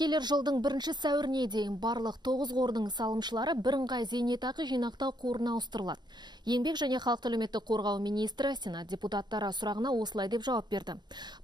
келер жылдың бірінші сәуіріне дейін барлық тоғыз қордың салымшылары бірыңғай зейнетақы жинақтау қорына ауыстырылады. Еңбек және халықты әлеуметтік қорғау министрі Сенат депутаттары сұрағына осылай деп жауап берді.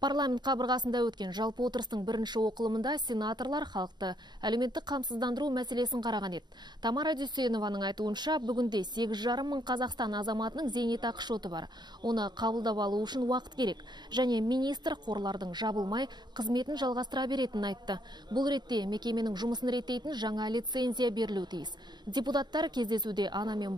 Парламент қабырғасында өткен жалпы отырыстың бірінші оқылымында сенаторлар халықты әлеуметтік қамсыздандыру мәселесін қараған еді. Тамара Дүйсенованың айтуынша бүгінде 8,5 мың Қазақстан азаматының зейнетақы шоты бар. Оны қабылдап алу үшін уақыт керек және министр қорлардың жабылмай қызметін жалғастыра беретінін айтты. Бұл ретте мекеменің жұмысын реттейтін жаңа лицензия берілуі тиіс. Депутаттар кездесуде ана мен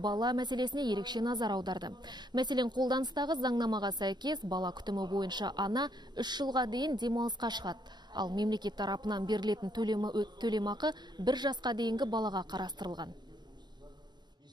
бала мәселесіне ерекше назар аударды. Мәселен, қолданыстағы заңнамаға сәйкес бала күтімі бойынша ана үш жылға дейін демалысқа шығады. Ал мемлекет тарапынан берілетін төлемақы бір жасқа дейінгі балаға қарастырылған.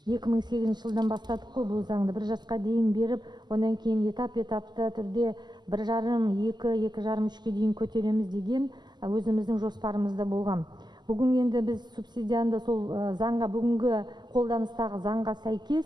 2008 жылдан бастадық қой бұл заңды бір жасқа дейін беріп одан кейін етап етапты түрде бір жарым екі екі жарым үшке дейін көтереміз деген өзіміздің жоспарымызда болған. Бүгін енді біз субсидияны сол заңға бүгінгі қолданыстағы заңға сәйкес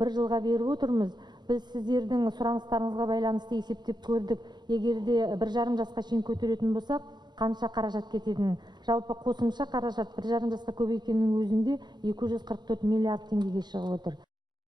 бір жылға беріп отырмыз. Біз сіздердің сұраныстарыңызға байланысты есептеп көрдік. Егер де бір жарым жасқа шейін көтеретін болсақ қанша қаражат кететінін жалпы қосымша қаражат бір жарым жасқа көбейткеннің өзінде екі жүз қырық төрт миллиард теңгеге шығып отыр.